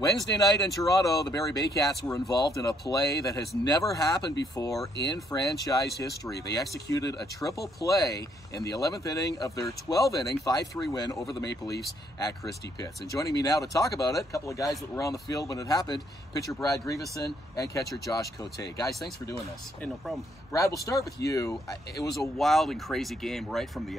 Wednesday night in Toronto, the Barrie Baycats were involved in a play that has never happened before in franchise history. They executed a triple play in the 11th inning of their 12 inning 5 3 win over the Maple Leafs at Christie Pitts. And joining me now to talk about it, a couple of guys that were on the field when it happened pitcher Brad Grieveson and catcher Josh Cote. Guys, thanks for doing this. Hey, no problem. Brad, we'll start with you. It was a wild and crazy game right from the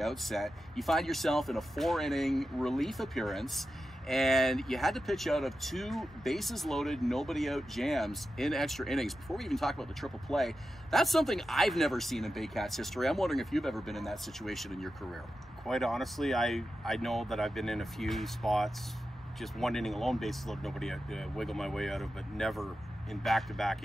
outset. You find yourself in a four inning relief appearance and you had to pitch out of two bases loaded, nobody out jams in extra innings. Before we even talk about the triple play, that's something I've never seen in Baycats history. I'm wondering if you've ever been in that situation in your career. Quite honestly, I, I know that I've been in a few spots, just one inning alone, bases loaded, nobody uh, wiggle my way out of, but never in back to back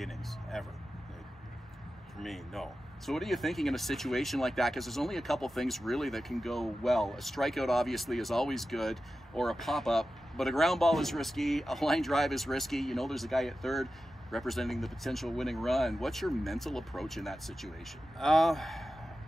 innings, ever. Like, for me, no. So what are you thinking in a situation like that? Because there's only a couple things really that can go well. A strikeout obviously is always good, or a pop-up, but a ground ball is risky, a line drive is risky. You know there's a guy at third representing the potential winning run. What's your mental approach in that situation? Uh,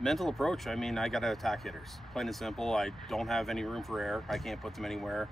mental approach, I mean, I got to attack hitters. Plain and simple, I don't have any room for error. I can't put them anywhere.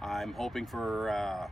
I'm hoping for, uh,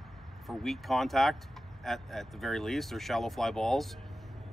for weak contact at, at the very least, or shallow fly balls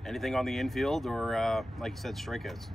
anything on the infield or, uh, like you said, strikeouts.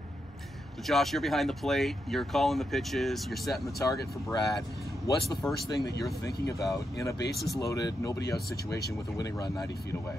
So, Josh, you're behind the plate, you're calling the pitches, you're setting the target for Brad. What's the first thing that you're thinking about in a bases loaded, nobody out situation with a winning run 90 feet away?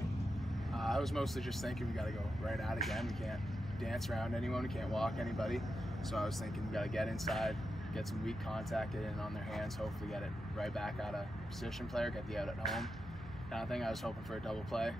Uh, I was mostly just thinking we got to go right out again. We can't dance around anyone, we can't walk anybody. So I was thinking we got to get inside, get some weak contact, get in on their hands, hopefully get it right back out of position player, get the out at home kind of thing. I was hoping for a double play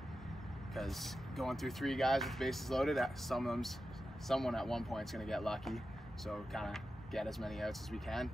because going through three guys with bases loaded, uh, some of them's someone at one point is going to get lucky. So kind of get as many outs as we can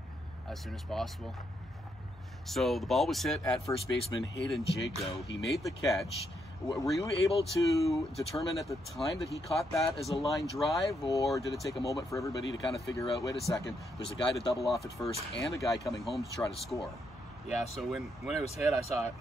as soon as possible. So the ball was hit at first baseman Hayden Jaco. He made the catch. Were you able to determine at the time that he caught that as a line drive, or did it take a moment for everybody to kind of figure out, wait a second, there's a guy to double off at first and a guy coming home to try to score? Yeah, so when, when it was hit, I saw it,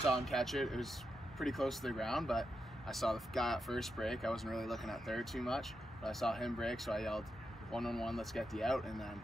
saw him catch it. It was pretty close to the ground, but I saw the guy at first break. I wasn't really looking at third too much, but I saw him break, so I yelled, one on one, let's get the out. And then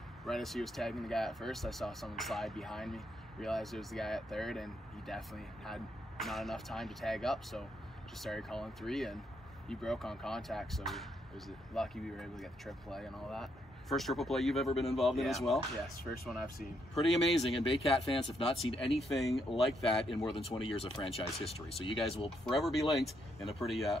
right as he was tagging the guy at first, I saw someone slide behind me, realized it was the guy at third, and he definitely had not enough time to tag up, so just started calling three, and he broke on contact, so it was lucky we were able to get the trip play and all that. First triple play you've ever been involved yeah. in as well? Yes, first one I've seen. Pretty amazing, and Baycat fans have not seen anything like that in more than 20 years of franchise history. So you guys will forever be linked in a pretty uh,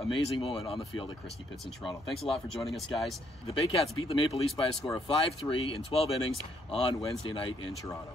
amazing moment on the field at Christie Pitts in Toronto. Thanks a lot for joining us, guys. The Baycats beat the Maple Leafs by a score of 5-3 in 12 innings on Wednesday night in Toronto.